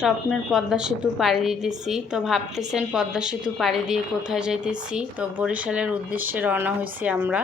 স্বপ্নের পদ্মা সেতু পাড়ি দিতেছি। তো ভাবতেছেন পদ্মা সেতু পাড়ি দিয়ে কোথায় যাইতেছি? তো বরিশালের উদ্দেশ্যে রওনা হয়েছি আমরা।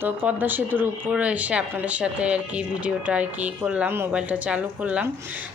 তো পদ্মা সেতুর উপরে এসে আপনাদের সাথে আর কি ভিডিওটা আর কি করলাম, মোবাইলটা চালু করলাম।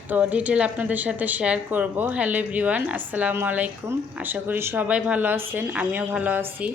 তো ডিটেল আপনাদের সাথে শেয়ার করব। হ্যালো এভরিওয়ান, আসসালামু আলাইকুম। আশা করি সবাই ভালো আছেন, আমিও ভালো আছি।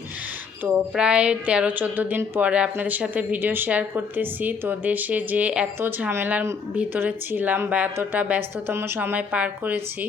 তো প্রায় তেরো চোদ্দ দিন পরে আপনাদের সাথে ভিডিও শেয়ার করতেছি। তো দেশে যে এত ঝামেলার ভিতরে ছিলাম বা এতটা ব্যস্ততম সময় পার করেছি।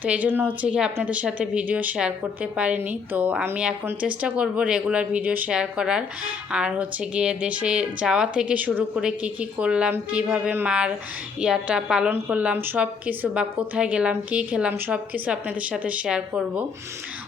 তো এই জন্য হচ্ছে কি আপনাদের সাথে ভিডিও শেয়ার করতে পারিনি। তো আমি এখন চেষ্টা করব রেগুলার ভিডিও শেয়ার করার। আর হচ্ছে গিয়ে দেশে যাওয়া থেকে শুরু করে কি কি করলাম, কীভাবে মার ইয়াটা পালন করলাম সব কিছু বা কোথায় গেলাম, কি খেলাম সব কিছু আপনাদের সাথে শেয়ার করব।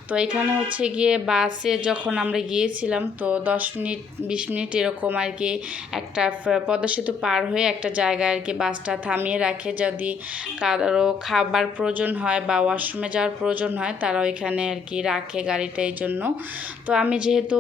তো এখানে হচ্ছে গিয়ে বাসে যখন আমরা গিয়েছিলাম, তো দশ মিনিট, বিশ মিনিট এরকম আর কি একটা পদ্মা সেতু পার হয়ে একটা জায়গায় আর কি বাসটা থামিয়ে রাখে। যদি কারও খাবার প্রয়োজন হয় বা ওয়াশরুমে যাওয়ার প্রয়োজন হয়, তারা ওইখানে আর কি রাখে গাড়িটা এই জন্য। তো আমি যেহেতু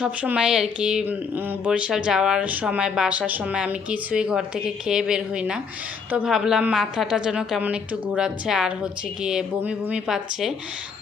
সবসময় আর কি বরিশাল যাওয়ার সময় বা আসার সময় আমি কিছুই ঘর থেকে খেয়ে বের হই না। তো ভাবলাম মাথাটা যেন কেমন একটু ঘোরাচ্ছে, আর হচ্ছে গিয়ে বমি বমি পাচ্ছে।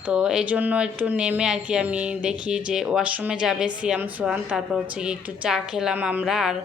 তো এই জন্য একটু নেমে আর কি আমি দেখি যে ওয়াশরুমে যাবে সিয়াম সোয়ান তারপর হচ্ছে গিয়ে একটু চা খেলাম আমরা, আর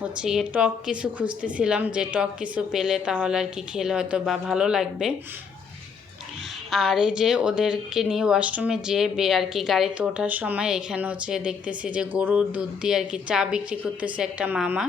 হচ্ছে গিয়ে টক কিছু খুঁজতেছিলাম, যে টক কিছু পেলে তাহলে আর কি খেলে হয়তো বা ভালো লাগবে। আর এই যে ওদেরকে নিয়ে ওয়াশরুমে যেয়ে আর কি গাড়িতে ওঠার সময় এখানে হচ্ছে দেখতেছি যে গরুর দুধ দিয়ে আর কি চা বিক্রি করতেছে একটা মামা।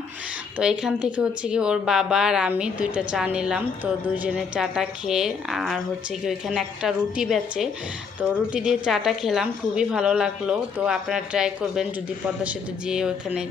তো এখান থেকে হচ্ছে কি ওর বাবা আর আমি দুইটা চা নিলাম। তো দুইজনে চাটা খেয়ে আর হচ্ছে কি ওইখানে একটা রুটি বেচে, তো রুটি দিয়ে চাটা খেলাম, খুবই ভালো লাগল। তো আপনারা ট্রাই করবেন যদি পদ্মা সেতু যেয়ে ওইখানে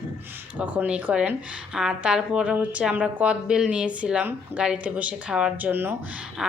কখনই করেন। আর তারপরে হচ্ছে আমরা কদবেল নিয়েছিলাম গাড়িতে বসে খাওয়ার জন্য।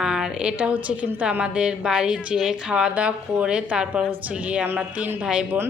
আর এটা হচ্ছে কিন্তু আমাদের বাড়ি যেয়ে খাওয়া দাওয়া করে তারপর হচ্ছে গিয়ে আমরা তিন ভাই বোন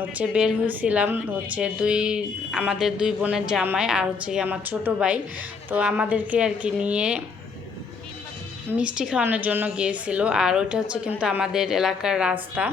হচ্ছে বের হয়েছিলাম হচ্ছে দুই, আমাদের দুই বোনের জামাই আর হচ্ছে গিয়ে আমার ছোট ভাই। তো আমাদেরকে আর কি নিয়ে মিষ্টি খাওয়ানোর জন্য গিয়েছিল। আর ওইটা হচ্ছে কিন্তু আমাদের এলাকার রাস্তা।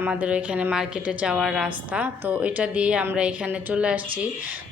আমাদের ওইখানে মার্কেটে যাওয়ার রাস্তা। তো ওইটা দিয়ে আমরা এখানে চলে আসছি।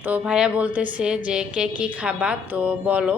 তো ভাইয়া বলতেছে যে, কে কী খাবা? তো বলো।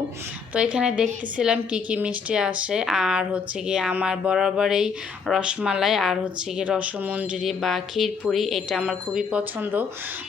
তো এখানে দেখতেছিলাম কি কি মিষ্টি আসে। আর হচ্ছে গিয়ে আমার বরাবরই রসমালাই আর হচ্ছে গিয়ে রসমঞ্জুরি বা ক্ষীরপুরি, এটা আমার খুবই পছন্দ।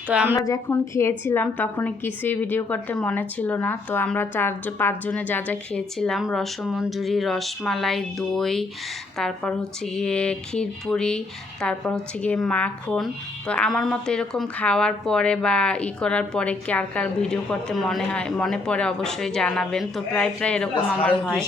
তো আমরা যখন খেয়েছিলাম তখন কিছুই ভিডিও করতে মনে ছিল না। তো আমরা চার পাঁচজনে যা যা খেয়েছিলাম, রসমঞ্জুরি রসমালাই দই তারপর হচ্ছে গিয়ে ক্ষীরপুরি তারপর হচ্ছে গিয়ে মাখন। তো আমার মতো এরকম খাওয়ার পরে বা ই করার pore কার কার ভিডিও করতে মনে হয় মনে পড়ে অবশ্যই জানাবেন। তো প্রায় প্রায় এরকম আমার হয়।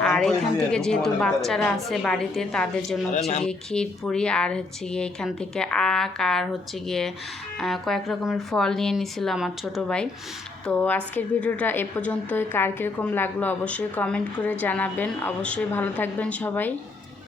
আর এখান থেকে যেহেতু বাচ্চারা আছে বাড়িতে তাদের জন্য হচ্ছে গিয়ে ক্ষীরপুরি আর হচ্ছে গিয়ে এখান থেকে আখ আর হচ্ছে গিয়ে কয়েক রকমের ফল নিয়ে নিছিল আমার ছোট ভাই। তো আজকের ভিডিওটা এ পর্যন্তই। কার কীরকম লাগল অবশ্যই কমেন্ট করে জানাবেন। অবশ্যই ভালো থাকবেন সবাই।